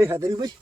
ఏయ్ అదరికి పోయి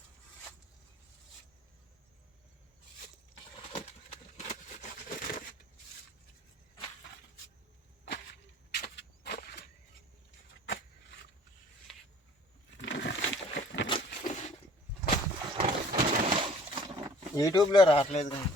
యూట్యూబ్లో రావట్లేదు కానీ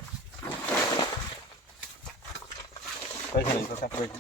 పైసలు ఇంకో కట్ట పెట్టి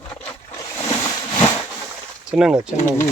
చిన్నగా చిన్నగా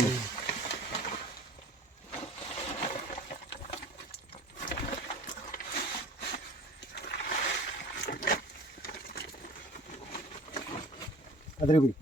పోయి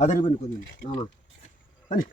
కొద్దిగా నాన్న అని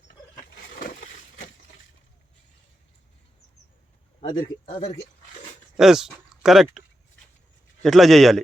అదరికి అదరికి. ఎస్ కరెక్ట్ ఇట్లా చేయాలి.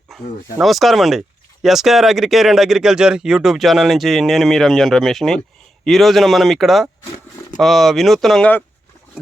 నమస్కారం అండి. SKR agricare and agriculture YouTube channel నుంచి నేను మీ రంజన్ రమేష్ని. ఈ రోజున మనం ఇక్కడ వినూత్నంగా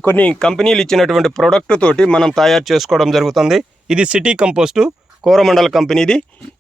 కొన్ని కంపెనీలు ఇచ్చినటువంటి ప్రోడక్ట్ తోటి మనం తయారు చేసుకోవడం జరుగుతుంది. ఇది సిటీ కంపోస్టు. కోరమండల కంపెనీది.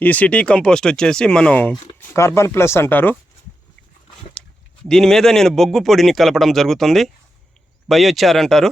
ఈ సిటీ కంపోస్ట్ వచ్చేసి మనం కార్బన్ ప్లస్ అంటారు. దీని మీద నేను బొగ్గు పొడిని కలపడం జరుగుతుంది. బయోచార్ అంటారు.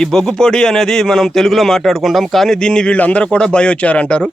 ఈ బొగ్గు పొడి అనేది మనం తెలుగులో మాట్లాడుకుంటాం కానీ దీన్ని వీళ్ళందరూ కూడా బయోచార్ అంటారు.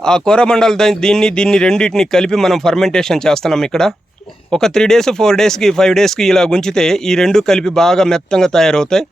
ఆ కోరమండల్ దీన్ని దీన్ని రెండింటిని కలిపి మనం ఫర్మెంటేషన్ చేస్తున్నాం ఇక్కడ. ఒక త్రీ డేస్ ఫోర్ డేస్కి ఫైవ్ డేస్కి ఇలా గుంచితే ఈ రెండు కలిపి బాగా మెత్తంగా తయారవుతాయి.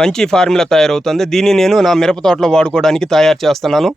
మంచి ఫార్ములా తయారవుతుంది. దీన్ని నేను నా మిరప తోటలో వాడుకోవడానికి తయారు చేస్తున్నాను.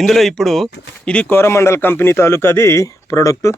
ఇందులో ఇప్పుడు ఇది కోరమండల్ కంపెనీ తాలూకాది ప్రోడక్టు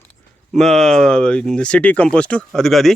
సిటీ కంపోస్టు అదిగది.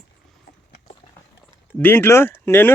దీంట్లో నేను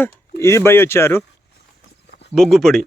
ఇది బయొచ్చారు బొగ్గు పొడి.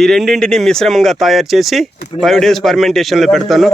ఈ రెండింటిని మిశ్రమంగా తయారు చేసి ఫైవ్ డేస్ ఫర్మెంటేషన్లో పెడతాను.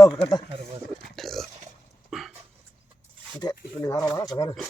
అంతే ఇప్పుడు నేను అరవా దాంట్లో.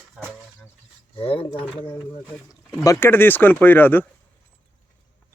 బకెట్ తీసుకొని పోయి రాదు.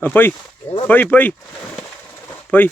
పోయి. పోయి పోయి. పోయి.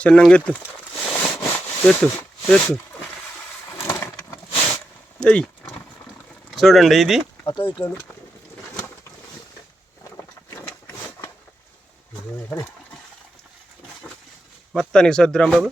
చిన్నంగా ఎత్తు. ఎత్తు ఎత్తు. ఎయ్ చూడండి ఇది. అతో మొత్తానికి సర్దురాం బాబు.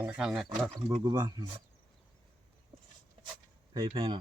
సన్నకాల ఎక్కడ బొగ్గు బా అయిపోయాను.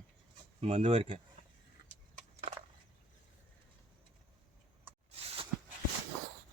మందు వరకే.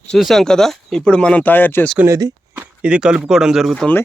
చూసాం కదా ఇప్పుడు మనం తయారు చేసుకునేది. ఇది కలుపుకోవడం జరుగుతుంది.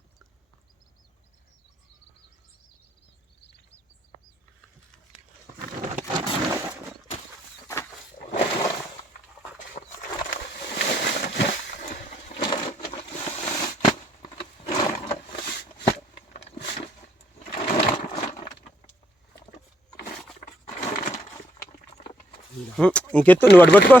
ఇంకెత్తు నువ్వు అటు పట్టుకో.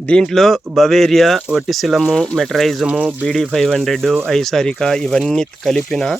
దీంట్లో బవేరియా ఒటిసిలము మెట్రైజము బీడీ ఫైవ్ హండ్రెడ్ ఐసారిక ఇవన్నీ కలిపిన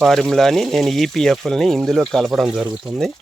ఫార్ములాని నేను ఈపీఎఫ్ని ఇందులో కలపడం జరుగుతుంది.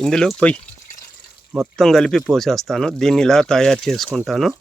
ఇందులో పొయ్యి. మొత్తం కలిపి పోసేస్తాను. దీన్ని ఇలా తయారు చేసుకుంటాను.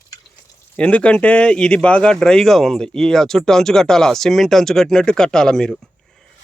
ఎందుకంటే ఇది బాగా డ్రైగా ఉంది. ఈ చుట్టూ అంచు కట్టాలా సిమెంట్ అంచు కట్టినట్టు కట్టాలా మీరు?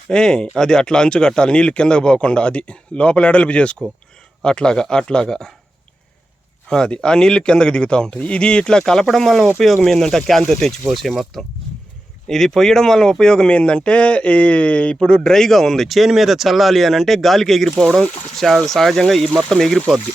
ఏ అది అట్లా అంచు కట్టాలి నీళ్ళు కిందకు పోకుండా అది. లోపల ఎడల్పు చేసుకో. అట్లాగా అట్లాగా. అది ఆ నీళ్ళు కిందకి దిగుతూ ఉంటుంది ఇది ఇట్లా కలపడం వల్ల ఉపయోగం ఏంటంటే ఆ క్యాన్తో తెచ్చిపోసే మొత్తం. ఇది పొయ్యడం వల్ల ఉపయోగం ఏంటంటే ఈ ఇప్పుడు డ్రైగా ఉంది. చేను మీద చల్లాలి అని అంటే గాలికి ఎగిరిపోవడం సహజంగా ఈ మొత్తం ఎగిరిపోద్ది.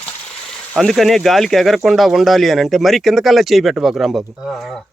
అందుకనే గాలికి ఎగరకుండా ఉండాలి అని అంటే మరి కిందకల్లా చేయి పెట్టబాకు రాంబాబు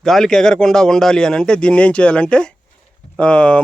గాలికి ఎగరకుండా ఉండాలి అని అంటే దీన్ని ఏం చేయాలంటే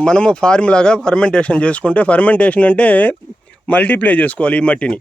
మనము ఫార్ములాగా ఫర్మెంటేషన్ చేసుకుంటే ఫర్మెంటేషన్ అంటే మల్టిప్లై చేసుకోవాలి ఈ మట్టిని.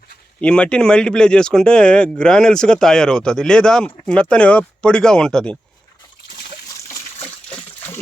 ఈ మట్టిని మల్టిప్లై చేసుకుంటే గ్రానెల్స్గా తయారవుతుంది లేదా మెత్తని పొడిగా ఉంటుంది.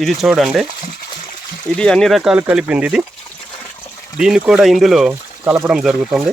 ఇది చూడండి. ఇది అన్ని రకాలు కలిపింది ఇది. దీన్ని కూడా ఇందులో కలపడం జరుగుతుంది.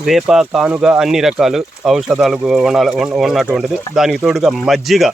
వేప కానుగ అన్ని రకాలు ఔషధాలు ఉన్న- ఉన్నటువంటిది దానికి తోడుగా మజ్జిగ.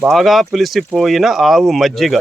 బాగా పులిసిపోయిన ఆవు మజ్జిగ.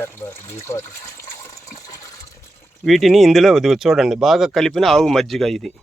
వీటిని ఇందులో చూడండి బాగా కలిపిన ఆవు మజ్జిగ ఇది.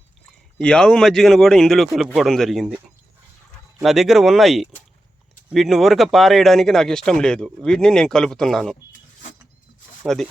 ఈ ఆవు మజ్జిగను కూడా ఇందులో కలుపుకోవడం జరిగింది. నా దగ్గర ఉన్నాయి. వీటిని ఊరక పారేయడానికి నాకు ఇష్టం లేదు. వీటిని నేను కలుపుతున్నాను. అది.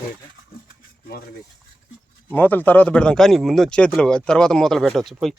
మూతలు తర్వాత పెడదాం. కానీ ముందు చేతులు తర్వాత మూతలు పెట్టవచ్చు పోయి.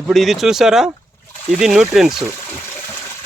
ఇప్పుడు ఇది చూసారా? ఇది న్యూట్రియన్స్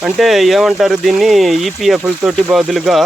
అంటే ఏమంటారు దీన్ని? ఈపీఎఫ్లతోటి బదులుగా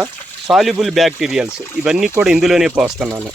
సాల్యుబుల్ బ్యాక్టీరియల్స్ ఇవన్నీ కూడా ఇందులోనే పోస్తున్నాను.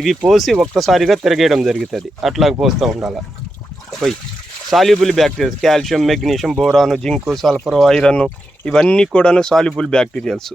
ఇవి పోసి ఒక్కసారిగా తిరగేయడం జరుగుతుంది. అట్లా పోస్తూ ఉండాలి. పోయి. Soluble bacterias calcium magnesium boron zinc sulphur iron ఇవన్నీ కూడాను సాల్యుబుల్ బ్యాక్టీరియల్స్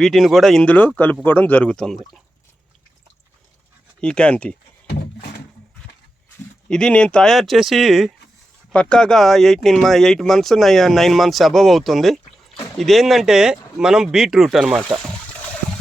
వీటిని కూడా ఇందులో కలుపుకోవడం జరుగుతుంది. ఈ క్యాంతి. ఇది నేను తయారు చేసి పక్కాగా eight nine eight months nine months above అవుతుంది. ఇదేంటంటే మనం బీట్రూట్ అనమాట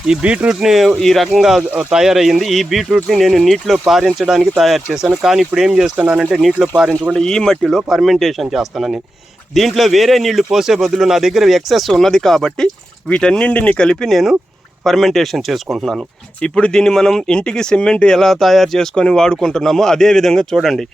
ఈ బీట్రూట్ని ఈ రకంగా తయారయ్యింది. ఈ బీట్రూట్ని నేను నీటిలో పారించడానికి తయారు చేశాను. కానీ ఇప్పుడు ఏం చేస్తున్నానంటే నీటిలో పారించకుండా ఈ మట్టిలో పర్మెంటేషన్ చేస్తున్నాను నేను. దీంట్లో వేరే నీళ్ళు పోసే బదులు నా దగ్గర ఎక్సెస్ ఉన్నది కాబట్టి వీటన్నింటిని కలిపి నేను ఫర్మెంటేషన్ చేసుకుంటున్నాను. ఇప్పుడు దీన్ని మనం ఇంటికి సిమెంట్ ఎలా తయారు చేసుకొని వాడుకుంటున్నామో అదే విధంగా చూడండి.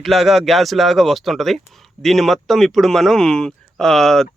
ఇట్లాగా గ్యాస్ లాగా వస్తుంటుంది. దీన్ని మొత్తం ఇప్పుడు మనం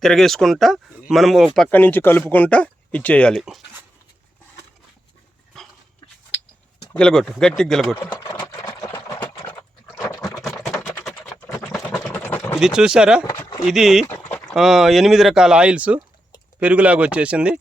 తిరగేసుకుంటా మనం ఒక పక్క నుంచి కలుపుకుంటా ఇచ్చేయాలి. గిలగొట్టు గట్టికి గిలగొట్టు. ఇది చూసారా? ఇది ఎనిమిది రకాల ఆయిల్స్ పెరుగులాగా వచ్చేసింది.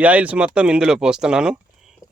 ఈ ఆయిల్స్ మొత్తం ఇందులో పోస్తున్నాను.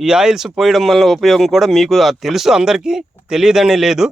ఈ ఆయిల్స్ పోయడం వల్ల ఉపయోగం కూడా మీకు తెలుసు అందరికీ తెలియదనే లేదు.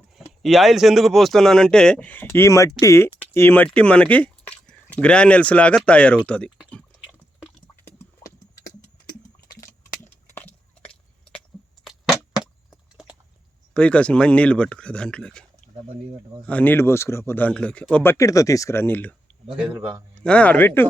ఈ ఆయిల్స్ ఎందుకు పోస్తున్నానంటే ఈ మట్టి ఈ మట్టి మనకి గ్రానెల్స్ లాగా తయారవుతుంది. పోయి కాసిన మంచి నీళ్ళు పట్టుకురా దాంట్లోకి. ఆ నీళ్ళు పోసుకురా పో దాంట్లోకి. ఓ బకెట్తో తీసుకురా నీళ్ళు. ఆడ పెట్టు.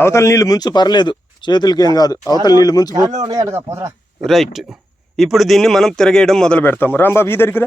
అవతల నీళ్ళు ముంచు పర్లేదు. చేతులకి ఏం కాదు అవతల నీళ్ళు ముంచు రైట్. ఇప్పుడు దీన్ని మనం తిరగేయడం మొదలు పెడతాము రాంబాబు ఈ దగ్గర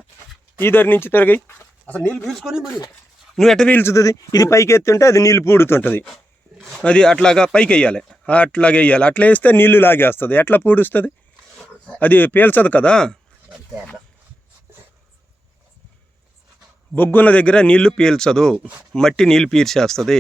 ఈ దగ్గర నుంచి తిరగాయి. అసలు నీళ్ళు పీల్చుకొని మరి. నువ్వు ఎట్ట పీల్చుతుంది? ఇది పైకి ఎత్తుంటే అది నీళ్ళు పూడుతుంటుంది. అది అట్లాగా పైకి వేయాలి. అట్లాగే వేయాలి. అట్లా వేస్తే నీళ్ళు లాగేస్తుంది. ఎట్లా పూడుస్తుంది? అది పీల్చదు కదా. బొగ్గున్న దగ్గర నీళ్ళు పీల్చదు. మట్టి నీళ్ళు పీల్చేస్తుంది.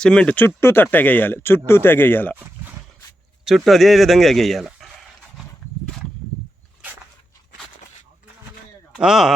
సిమెంట్ చుట్టూ తట్టెగేయాలి చుట్టూ తెగేయాలి. చుట్టూ అదే విధంగా ఎగేయాలి.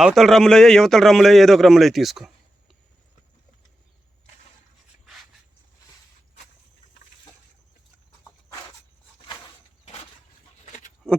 అవతల రమ్ములో యువతల రమ్ములో ఏదో ఒక రమ్ములో తీసుకో.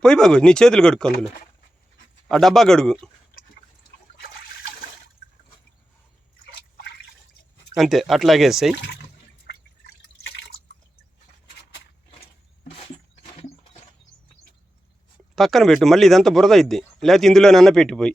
పోయి బాగు నీ చేతులు కడుక్కు అందులో. ఆ డబ్బా గడుగు అంతే అట్లాగే పక్కన పెట్టు మళ్ళీ ఇదంతా బురద ఇద్ది లేకపోతే ఇందులో నన్న పెట్టిపోయి.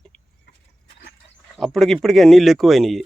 అప్పటికి ఇప్పటికే నీళ్ళు ఎక్కువైనాయి.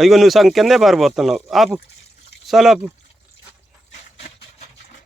అయ్యో నువ్వు సగం కిందే పారిపోతున్నావు. ఆపు చాలు ఆపు.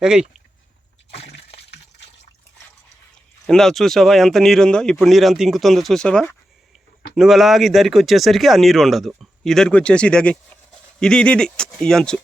ఎగై ఇందాక చూసావా ఎంత నీరు ఉందో ఇప్పుడు నీరు ఎంత ఇంకుతుందో చూసావా? నువ్వు అలాగే ఈ దరికి వచ్చేసరికి ఆ నీరు ఉండదు. ఈ దరికి వచ్చేసి ఇది ఎగై ఇది ఇది ఇది. ఈ అంచు.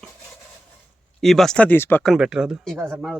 ఈ బస్తా తీసి పక్కన పెట్టరాదు.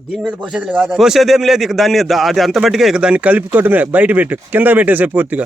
దీని మీద పోసేది కాదు. పోసేదేం లేదు ఇక దాన్ని అది అంత బట్టిగా ఇక దాన్ని కలుపుకోవటమే బయట పెట్టు కింద పెట్టేసే పూర్తిగా.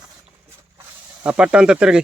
ఆ పట్ట అంతా తిరగి.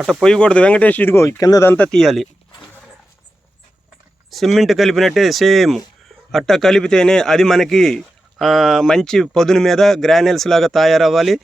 అట్ట పోయకూడదు వెంకటేష్ ఇదిగో కిందదంతా తీయాలి. సిమెంట్ కలిపినట్టే సేమ్. అట్ట కలిపితేనే అది మనకి మంచి పొదును మీద గ్రానెల్స్ లాగా తయారవ్వాలి.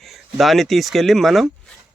దాన్ని తీసుకెళ్ళి మనం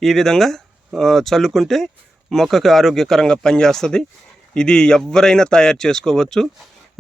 ఈ విధంగా చల్లుకుంటే మొక్కకు ఆరోగ్యకరంగా పనిచేస్తుంది. ఇది ఎవరైనా తయారు చేసుకోవచ్చు.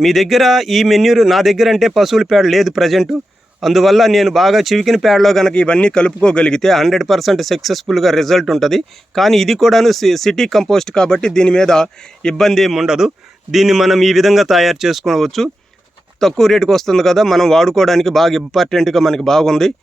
మీ దగ్గర ఈ మెన్యూర్ నా దగ్గర అంటే పశువుల పేడ లేదు ప్రజెంటు. అందువల్ల నేను బాగా చివికిన పేడలో కనుక ఇవన్నీ కలుపుకోగలిగితే హండ్రెడ్ పర్సెంట్ సక్సెస్ఫుల్గా రిజల్ట్ ఉంటుంది. కానీ ఇది కూడాను సి- సిటీ కంపోస్ట్ కాబట్టి దీని మీద ఇబ్బంది ఏమి ఉండదు. దీన్ని మనం ఈ విధంగా తయారు చేసుకోవచ్చు. తక్కువ రేటుకి వస్తుంది కదా మనం వాడుకోవడానికి బాగా ఇంపార్టెంట్గా మనకి బాగుంది.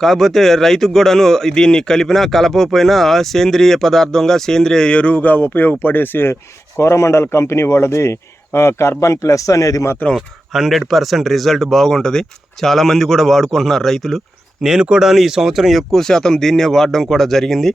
కాకపోతే రైతుకు కూడాను దీన్ని కలిపినా కలపకపోయినా సేంద్రియ పదార్థంగా సేంద్రియ ఎరువుగా ఉపయోగపడే సే- కోరమండల్ కంపెనీ వాళ్ళది. కార్బన్ ప్లస్ అనేది మాత్రం హండ్రెడ్ పర్సెంట్ రిజల్ట్ బాగుంటుంది. చాలామంది కూడా వాడుకుంటున్నారు రైతులు. నేను కూడా ఈ సంవత్సరం ఎక్కువ శాతం దీన్నే వాడడం కూడా జరిగింది.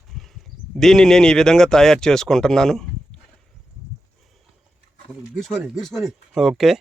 దీన్ని నేను ఈ విధంగా తయారు చేసుకుంటున్నాను. ఓకే.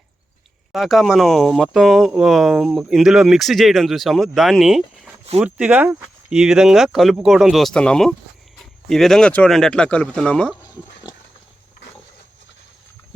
దాకా మనం మొత్తం ఇందులో మిక్స్ చేయడం చూసాము. దాన్ని పూర్తిగా ఈ విధంగా కలుపుకోవడం చూస్తున్నాము. ఈ విధంగా చూడండి ఎట్లా కలుపుతున్నామో.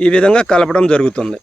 ఈ విధంగా కలపడం జరుగుతుంది.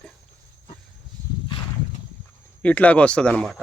ఇట్లాగ వస్తుంది అనమాట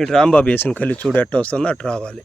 ఇటు రాంబాబు వేసిన కళ్ళు చూడు ఎట్ట వస్తుందో అటు రావాలి.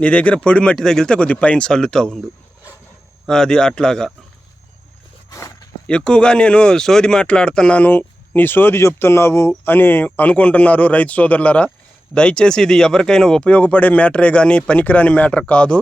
నీ దగ్గర పొడి మట్టి తగిలితే కొద్ది పైన చల్లుతూ ఉండు. అది అట్లాగా. ఎక్కువగా నేను సోది మాట్లాడుతున్నాను. నీ సోది చెప్తున్నావు అని అనుకుంటున్నారు రైతు సోదరులరా. దయచేసి ఇది ఎవరికైనా ఉపయోగపడే మ్యాటరే కానీ పనికిరాని మ్యాటర్ కాదు.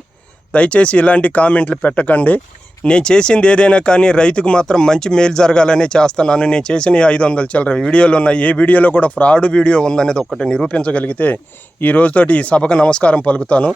దయచేసి ఇలాంటి కామెంట్లు పెట్టకండి. నేను చేసింది ఏదైనా కానీ రైతుకు మాత్రం మంచి మేలు జరగాలనే చేస్తున్నాను. నేను చేసిన ఐదు వందల చిల్లర వీడియోలు ఉన్నాయి. ఏ వీడియోలో కూడా ఫ్రాడ్ వీడియో ఉందనేది ఒకటి నిరూపించగలిగితే ఈ రోజుతోటి ఈ సభకు నమస్కారం పలుకుతాను.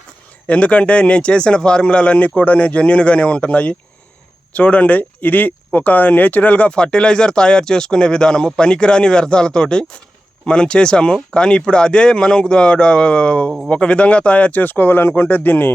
ఎందుకంటే నేను చేసిన ఫార్ములాలన్నీ కూడా నేను జెన్యున్గానే ఉంటున్నాయి. చూడండి ఇది ఒక నేచురల్గా ఫర్టిలైజర్ తయారు చేసుకునే విధానము పనికిరాని వ్యర్థాలతోటి మనం చేసాము కానీ ఇప్పుడు అదే మనం ఒక విధంగా తయారు చేసుకోవాలనుకుంటే దీన్ని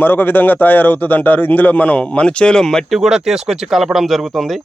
మరొక విధంగా తయారవుతుంది అంటారు ఇందులో మనం మన చేలో మట్టి కూడా తీసుకొచ్చి కలపడం జరుగుతుంది.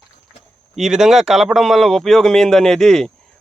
ఈ విధంగా కలపడం వల్ల ఉపయోగం ఏందనేది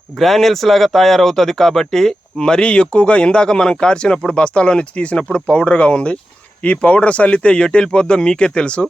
గ్రానైల్స్ లాగా తయారవుతుంది కాబట్టి మరీ ఎక్కువగా ఇందాక మనం కార్చినప్పుడు బస్తాలో నుంచి తీసినప్పుడు పౌడర్గా ఉంది. ఈ పౌడర్ చల్లితే ఎటు వెళ్ళిపోద్దో మీకే తెలుసు.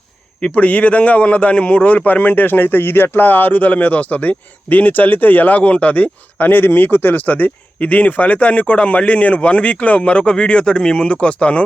ఇప్పుడు ఈ విధంగా ఉన్న దాన్ని మూడు రోజులు పర్మెంటేషన్ అయితే ఇది ఎట్లా ఆరుదల మీద వస్తుంది? దీన్ని చల్లితే ఎలాగ ఉంటుంది అనేది మీకు తెలుస్తుంది. దీని ఫలితాన్ని కూడా మళ్ళీ నేను వన్ వీక్లో మరొక వీడియోతో మీ ముందుకు వస్తాను.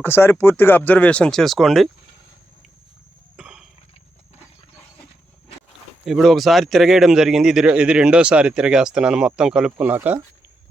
ఒకసారి పూర్తిగా అబ్జర్వేషన్ చేసుకోండి. ఇప్పుడు ఒకసారి తిరగేయడం జరిగింది. ఇది ఇది రెండోసారి తిరగేస్తున్నాను మొత్తం కలుపుకున్నాక.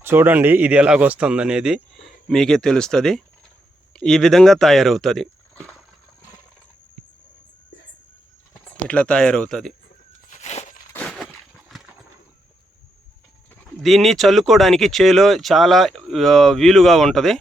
చూడండి ఇది ఎలాగొస్తుంది అనేది మీకే తెలుస్తుంది. ఈ విధంగా తయారవుతుంది. ఇట్లా తయారవుతుంది. దీన్ని చల్లుకోవడానికి చేలో చాలా వీలుగా ఉంటుంది.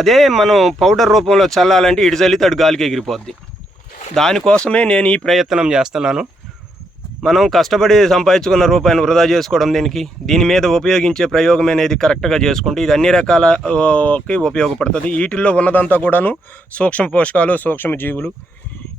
అదే మనం పౌడర్ రూపంలో చల్లాలంటే ఇటు చల్లితే అటు గాలికి ఎగిరిపోద్ది. దానికోసమే నేను ఈ ప్రయత్నం చేస్తున్నాను. మనం కష్టపడి సంపాదించుకున్న రూపాయిని వృధా చేసుకోవడం దీనికి. దీని మీద ఉపయోగించే ప్రయోగం అనేది కరెక్ట్గా చేసుకుంటే ఇది అన్ని రకాలకి ఉపయోగపడుతుంది. వీటిల్లో ఉన్నదంతా కూడాను సూక్ష్మ పోషకాలు సూక్ష్మ జీవులు.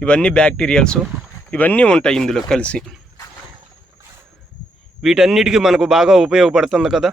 ఇవన్నీ బ్యాక్టీరియల్స్. ఇవన్నీ ఉంటాయి ఇందులో కలిసి. వీటన్నిటికీ మనకు బాగా ఉపయోగపడుతుంది కదా?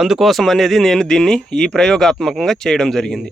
అందుకోసం అనేది నేను దీన్ని ఈ ప్రయోగాత్మకంగా చేయడం జరిగింది.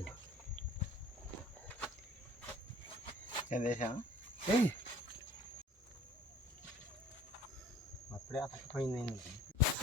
అప్పుడే అతకపోయింది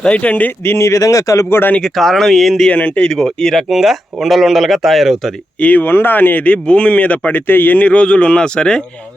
రైట్ అండి దీన్ని ఈ విధంగా కలుపుకోవడానికి కారణం ఏంది అని అంటే ఇదిగో ఈ రకంగా ఉండలుండలుగా తయారవుతుంది. ఈ ఉండ అనేది భూమి మీద పడితే ఎన్ని రోజులు ఉన్నా సరే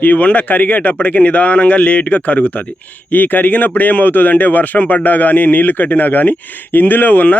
ఈ ఉండ కరిగేటప్పటికి నిదానంగా లేట్గా కరుగుతుంది. ఈ కరిగినప్పుడు ఏమవుతుందంటే వర్షం పడ్డా కానీ నీళ్ళు కట్టినా కానీ ఇందులో ఉన్న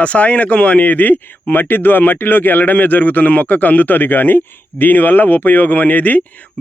రసాయనకం అనేది మట్టి ద్వా మట్టిలోకి వెళ్ళడమే జరుగుతుంది మొక్కకు అందుతుంది కానీ దీనివల్ల ఉపయోగం అనేది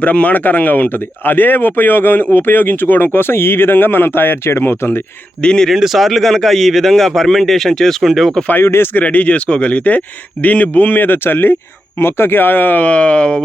బ్రహ్మాండకరంగా ఉంటుంది. అదే ఉపయోగం ఉపయోగించుకోవడం కోసం ఈ విధంగా మనం తయారు చేయడం అవుతుంది. దీన్ని రెండు సార్లు కనుక ఈ విధంగా ఫర్మెంటేషన్ చేసుకుంటే ఒక ఫైవ్ డేస్కి రెడీ చేసుకోగలిగితే దీన్ని భూమి మీద చల్లి మొక్కకి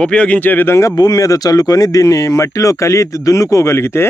ఉపయోగించే విధంగా భూమి మీద చల్లుకొని దీన్ని మట్టిలో కలి దున్నుకోగలిగితే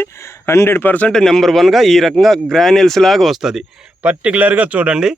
హండ్రెడ్ పర్సెంట్ నెంబర్ వన్గా ఈ రకంగా గ్రాన్యుల్స్ లాగా వస్తుంది. పర్టికులర్గా చూడండి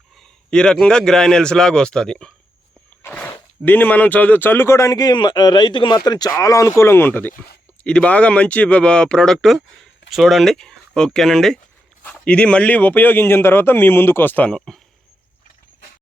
ఈ రకంగా గ్రాన్యుల్స్ లాగా వస్తుంది. దీన్ని మనం చదువు చల్లుకోవడానికి రైతుకు మాత్రం చాలా అనుకూలంగా ఉంటుంది. ఇది బాగా మంచి ప్రోడక్ట్ చూడండి ఓకేనండి. ఇది మళ్ళీ ఉపయోగించిన తర్వాత మీ ముందుకు వస్తాను.